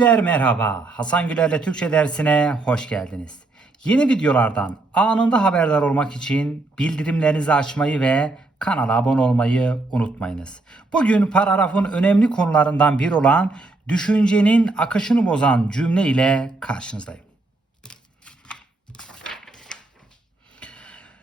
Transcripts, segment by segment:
Öğrenciler merhaba. Hasan Güler'le Türkçe dersine hoş geldiniz. Yeni videolardan anında haberdar olmak için bildirimlerinizi açmayı ve kanala abone olmayı unutmayınız. Bugün paragrafın önemli konularından biri olan düşüncenin akışını bozan cümle ile karşınızdayım.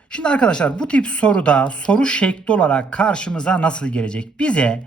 Şimdi arkadaşlar bu tip soruda soru şekli olarak karşımıza nasıl gelecek? Bize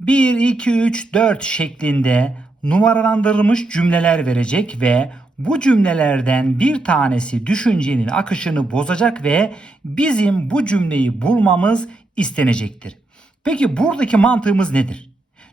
1, 2, 3, 4 şeklinde numaralandırılmış cümleler verecek ve bu cümlelerden bir tanesi düşüncenin akışını bozacak ve bizim bu cümleyi bulmamız istenecektir. Peki buradaki mantığımız nedir?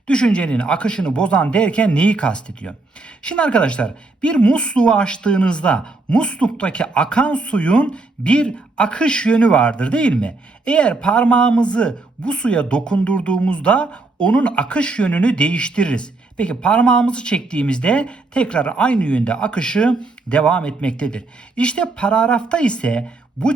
Düşüncenin akışını bozan derken neyi kastediyor? Şimdi arkadaşlar bir musluğu açtığınızda musluktaki akan suyun bir akış yönü vardır değil mi? Eğer parmağımızı bu suya dokundurduğumuzda onun akış yönünü değiştiririz. Peki parmağımızı çektiğimizde tekrar aynı yönde akışı devam etmektedir. İşte paragrafta ise bu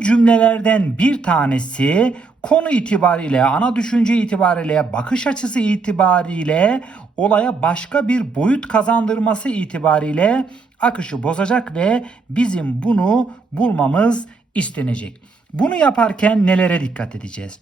cümlelerden bir tanesi konu itibariyle, ana düşünce itibariyle, bakış açısı itibariyle olaya başka bir boyut kazandırması itibariyle akışı bozacak ve bizim bunu bulmamız istenecek. Bunu yaparken nelere dikkat edeceğiz?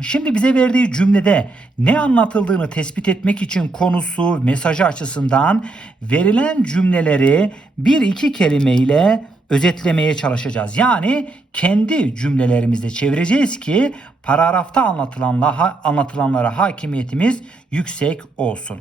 Şimdi bize verdiği cümlede ne anlatıldığını tespit etmek için konusu, mesajı açısından verilen cümleleri bir iki kelimeyle özetlemeye çalışacağız. Yani kendi cümlelerimizde çevireceğiz ki paragrafta anlatılanla, anlatılanlara hakimiyetimiz yüksek olsun.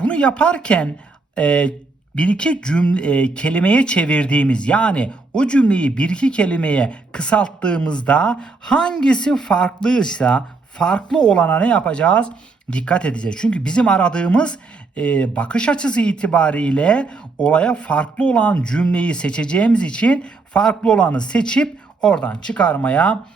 Bunu yaparken e, bir iki cümle, e, kelimeye çevirdiğimiz yani o cümleyi bir iki kelimeye kısalttığımızda hangisi farklıysa farklı olana ne yapacağız? Dikkat edeceğiz. Çünkü bizim aradığımız e, bakış açısı itibariyle olaya farklı olan cümleyi seçeceğimiz için farklı olanı seçip oradan çıkarmaya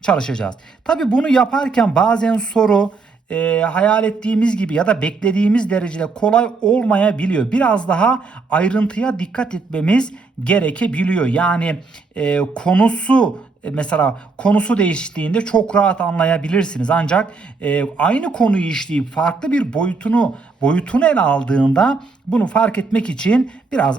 çalışacağız. Tabi bunu yaparken bazen soru e, hayal ettiğimiz gibi ya da beklediğimiz derecede kolay olmayabiliyor. Biraz daha ayrıntıya dikkat etmemiz gerekebiliyor. Yani e, konusu e, mesela konusu değiştiğinde çok rahat anlayabilirsiniz. Ancak e, aynı konuyu işleyip farklı bir boyutunu boyutunu ele aldığında bunu fark etmek için biraz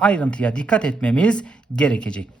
ayrıntıya dikkat etmemiz gerekecek.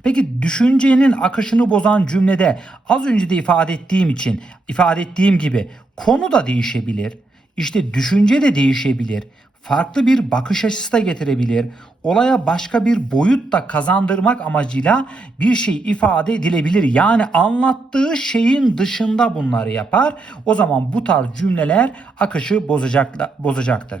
Peki düşüncenin akışını bozan cümlede az önce de ifade ettiğim için ifade ettiğim gibi konu da değişebilir. İşte düşünce de değişebilir. Farklı bir bakış açısı da getirebilir. Olaya başka bir boyut da kazandırmak amacıyla bir şey ifade edilebilir. Yani anlattığı şeyin dışında bunları yapar. O zaman bu tarz cümleler akışı bozacak, bozacaktır.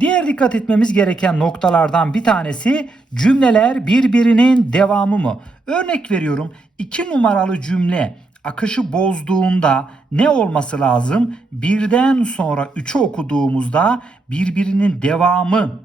Diğer dikkat etmemiz gereken noktalardan bir tanesi cümleler birbirinin devamı mı? Örnek veriyorum iki numaralı cümle akışı bozduğunda ne olması lazım? Birden sonra üçü okuduğumuzda birbirinin devamı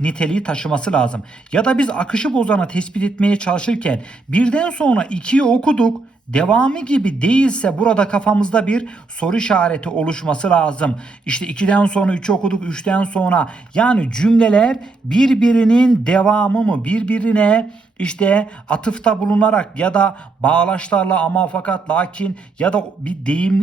niteliği taşıması lazım. Ya da biz akışı bozanı tespit etmeye çalışırken birden sonra ikiyi okuduk devamı gibi değilse burada kafamızda bir soru işareti oluşması lazım. İşte 2'den sonra 3'ü okuduk 3'ten sonra yani cümleler birbirinin devamı mı birbirine işte atıfta bulunarak ya da bağlaçlarla ama fakat lakin ya da bir deyim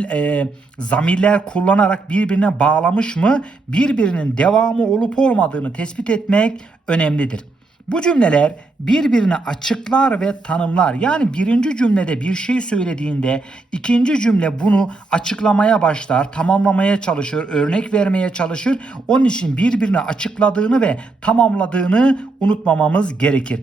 e, zamirler kullanarak birbirine bağlamış mı birbirinin devamı olup olmadığını tespit etmek önemlidir. Bu cümleler birbirini açıklar ve tanımlar. Yani birinci cümlede bir şey söylediğinde ikinci cümle bunu açıklamaya başlar, tamamlamaya çalışır, örnek vermeye çalışır. Onun için birbirini açıkladığını ve tamamladığını unutmamamız gerekir.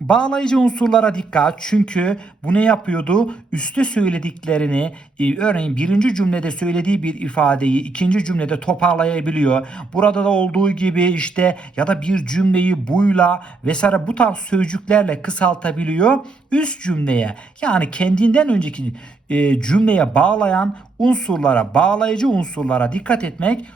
Bağlayıcı unsurlara dikkat çünkü bu ne yapıyordu? Üste söylediklerini e, örneğin birinci cümlede söylediği bir ifadeyi ikinci cümlede toparlayabiliyor. Burada da olduğu gibi işte ya da bir cümleyi buyla vesaire bu tarz sözcüklerle kısaltabiliyor. Üst cümleye yani kendinden önceki e, cümleye bağlayan unsurlara, bağlayıcı unsurlara dikkat etmek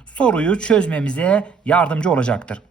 soruyu çözmemize yardımcı olacaktır.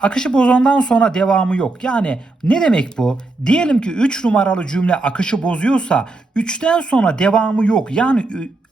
Akışı bozandan sonra devamı yok. Yani ne demek bu? Diyelim ki 3 numaralı cümle akışı bozuyorsa 3'ten sonra devamı yok. Yani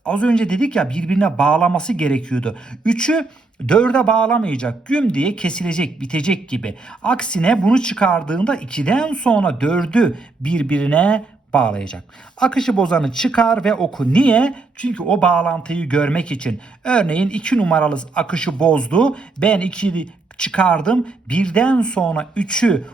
az önce dedik ya birbirine bağlaması gerekiyordu. 3'ü 4'e bağlamayacak. Güm diye kesilecek, bitecek gibi. Aksine bunu çıkardığında 2'den sonra 4'ü birbirine bağlayacak. Akışı bozanı çıkar ve oku. Niye? Çünkü o bağlantıyı görmek için. Örneğin 2 numaralı akışı bozdu. Ben 2 çıkardım. Birden sonra 3'ü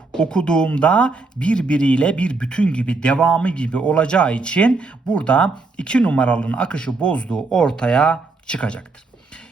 okuduğumda birbiriyle bir bütün gibi devamı gibi olacağı için burada 2 numaralının akışı bozduğu ortaya çıkacaktır.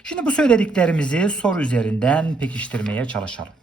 Şimdi bu söylediklerimizi soru üzerinden pekiştirmeye çalışalım.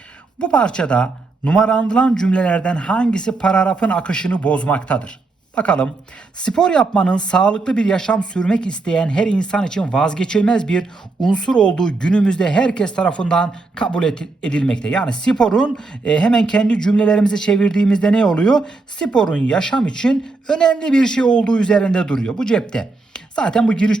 Bu parçada numaralandıran cümlelerden hangisi paragrafın akışını bozmaktadır? Bakalım. Spor yapmanın sağlıklı bir yaşam sürmek isteyen her insan için vazgeçilmez bir unsur olduğu günümüzde herkes tarafından kabul edilmekte. Yani sporun e, hemen kendi cümlelerimize çevirdiğimizde ne oluyor? Sporun yaşam için önemli bir şey olduğu üzerinde duruyor. Bu cepte. Zaten bu giriş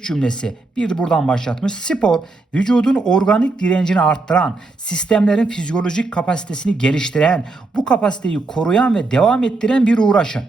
cümlesi bir buradan başlatmış. Spor vücudun organik direncini arttıran, sistemlerin fizyolojik kapasitesini geliştiren, bu kapasiteyi koruyan ve devam ettiren bir uğraşı.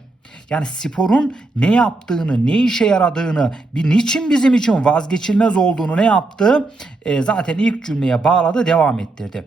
Yani sporun ne yaptığını, ne işe yaradığını, bir niçin bizim için vazgeçilmez olduğunu ne yaptı? E, zaten ilk cümleye bağladı, devam ettirdi.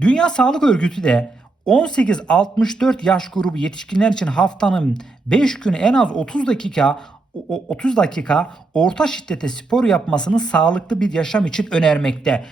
Dünya Sağlık Örgütü de 18-64 yaş grubu yetişkinler için haftanın 5 günü en az 30 dakika 30 dakika orta şiddete spor yapmasını sağlıklı bir yaşam için önermekte.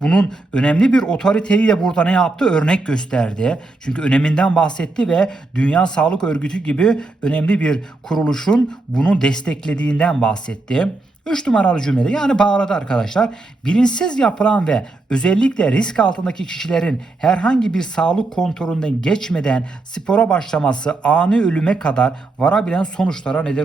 Bunun önemli bir otoriteyi de burada ne yaptı? Örnek gösterdi. Çünkü öneminden bahsetti ve Dünya Sağlık Örgütü gibi önemli bir kuruluşun bunu desteklediğinden bahsetti. 3 numaralı cümlede yani bağladı arkadaşlar. Bilinçsiz yapılan ve özellikle risk altındaki kişilerin herhangi bir sağlık kontrolünden geçmeden spora başlaması ani ölüme kadar varabilen sonuçlara neden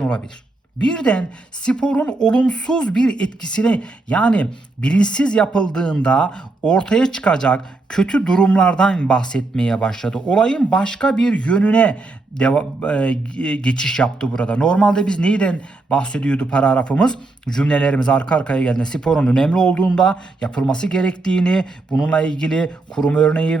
olabilir birden sporun olumsuz bir etkisine yani bilinçsiz yapıldığında ortaya çıkacak kötü durumlardan bahsetmeye başladı. Olayın başka bir yönüne deva, e, geçiş yaptı burada. Normalde biz neyden bahsediyordu paragrafımız? Cümlelerimiz arka arkaya geldiğinde sporun önemli olduğunda yapılması gerektiğini, bununla ilgili kurum örneği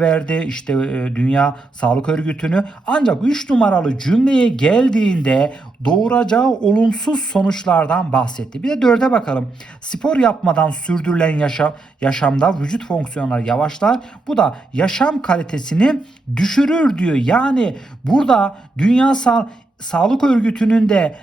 verdi. İşte e, Dünya Sağlık Örgütü'nü. Ancak 3 numaralı cümleye geldiğinde doğuracağı olumsuz sonuçlardan bahsetti. Bir de dörde bakalım. Spor yapmadan sürdürülen yaşam, yaşamda vücut fonksiyonları yavaşlar. Bu da yaşam kalitesini düşürür diyor. Yani burada Dünya Sa Sağlık Örgütü'nün de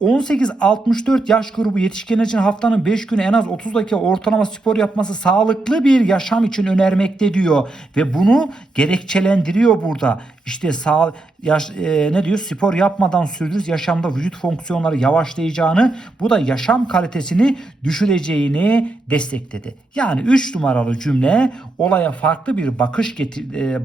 18-64 yaş grubu yetişkinler için haftanın 5 günü en az 30 dakika ortalama spor yapması sağlıklı bir yaşam için önermekte diyor. Ve bunu gerekçelendiriyor burada. İşte sağ yaş, e, ne diyor? Spor yapmadan sürdürüz yaşamda vücut fonksiyonları yavaşlayacağını, bu da yaşam kalitesini düşüreceğini destekledi. Yani 3 numaralı cümle olaya farklı bir bakış getir, e,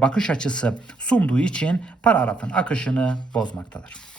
bakış açısı sunduğu için paragrafın akışını bozmaktadır.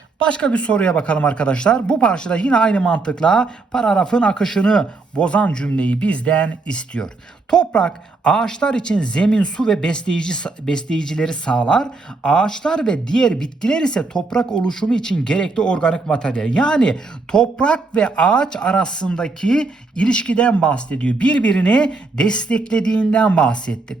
Başka bir soruya bakalım arkadaşlar. Bu parçada yine aynı mantıkla paragrafın akışını bozan cümleyi bizden istiyor. Toprak ağaçlar için zemin, su ve besleyici besleyicileri sağlar. Ağaçlar ve diğer bitkiler ise toprak oluşumu için gerekli organik materyal. Yani toprak ve ağaç arasındaki ilişkiden bahsediyor. Birbirini desteklediğinden bahsetti.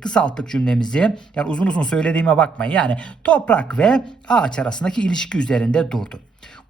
Kısalttık cümlemizi. Yani uzun uzun söylediğime bakmayın. Yani toprak ve ağaç arasındaki ilişki üzerinde durdu.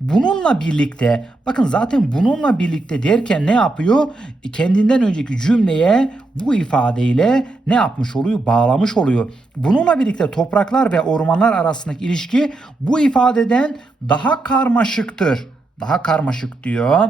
Bununla birlikte bakın zaten bununla birlikte derken ne yapıyor? E, kendinden önceki cümleye bu ifadeyle ne yapmış oluyor? Bağlamış oluyor. Bununla birlikte topraklar ve ormanlar arasındaki ilişki bu ifadeden daha karmaşıktır. Daha karmaşık diyor.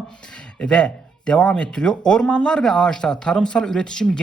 Ve devam ettiriyor. Ormanlar ve ağaçlar tarımsal üretim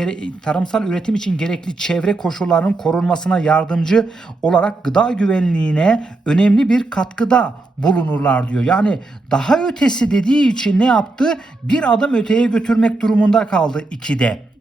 tarımsal üretim için gerekli çevre koşullarının korunmasına yardımcı olarak gıda güvenliğine önemli bir katkıda bulunurlar diyor. Yani daha ötesi dediği için ne yaptı? Bir adım öteye götürmek durumunda kaldı 2'de.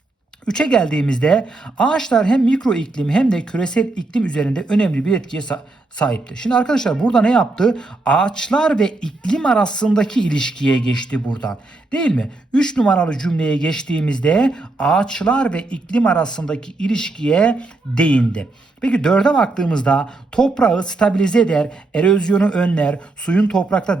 3'e geldiğimizde ağaçlar hem mikro iklim hem de küresel iklim üzerinde önemli bir etkiye sahiptir. Şimdi arkadaşlar burada ne yaptı? Ağaçlar ve iklim arasındaki ilişkiye geçti buradan. Değil mi? 3 numaralı cümleye geçtiğimizde ağaçlar ve iklim arasındaki ilişkiye değindi. Peki dörde baktığımızda toprağı stabilize eder, erozyonu önler, suyun toprakta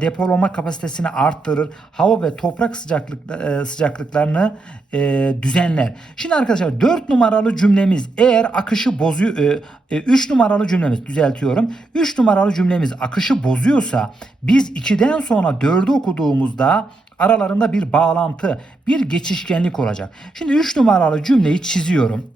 depolama kapasitesini arttırır, hava ve toprak sıcaklık, e, sıcaklıklarını e, düzenler. Şimdi arkadaşlar 4 numaralı cümlemiz eğer akışı bozuyor, e, 3 numaralı cümlemiz düzeltiyorum. 3 numaralı cümlemiz akışı bozuyorsa biz 2'den sonra 4'ü okuduğumuzda aralarında bir bağlantı, bir geçişkenlik olacak. Şimdi 3 numaralı cümleyi çiziyorum.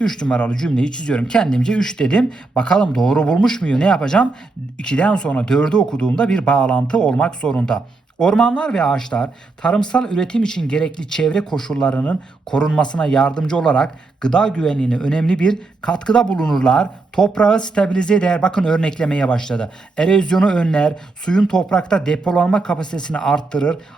3 numaralı cümleyi çiziyorum. Kendimce 3 dedim. Bakalım doğru bulmuş muyum? Ne yapacağım? 2'den sonra 4'ü okuduğumda bir bağlantı olmak zorunda. Ormanlar ve ağaçlar tarımsal üretim için gerekli çevre koşullarının korunmasına yardımcı olarak gıda güvenliğine önemli bir katkıda bulunurlar. Toprağı stabilize eder. Bakın örneklemeye başladı. Erozyonu önler, suyun toprakta depolanma kapasitesini arttırır,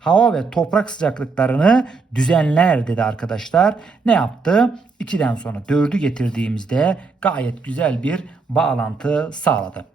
hava ve toprak sıcaklıklarını düzenler dedi arkadaşlar. Ne yaptı? 2'den sonra 4'ü getirdiğimizde gayet güzel bir bağlantı sağladı.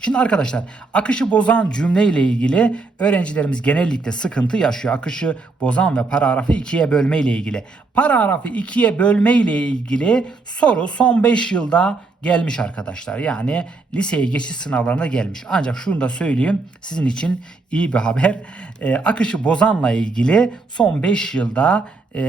Şimdi arkadaşlar akışı bozan cümle ile ilgili öğrencilerimiz genellikle sıkıntı yaşıyor. Akışı bozan ve paragrafı ikiye bölme ile ilgili. Paragrafı ikiye bölme ile ilgili soru son 5 yılda gelmiş arkadaşlar. Yani liseye geçiş sınavlarına gelmiş. Ancak şunu da söyleyeyim sizin için iyi bir haber. Ee, akışı bozanla ilgili son 5 yılda e,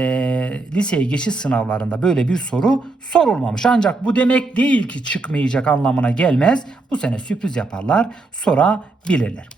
liseye geçiş sınavlarında böyle bir soru sorulmamış. Ancak bu demek değil ki çıkmayacak anlamına gelmez. Bu sene sürpriz yaparlar, sorabilirler.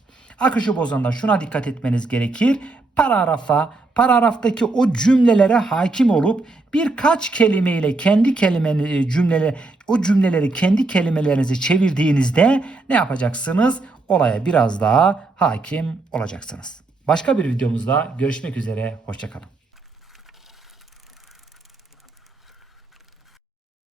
Akışı bozanda şuna dikkat etmeniz gerekir. Paragrafa, paragraftaki o cümlelere hakim olup birkaç kelimeyle kendi kelimeni cümleleri o cümleleri kendi kelimelerinizi çevirdiğinizde ne yapacaksınız? Olaya biraz daha hakim olacaksınız. Başka bir videomuzda görüşmek üzere. Hoşçakalın.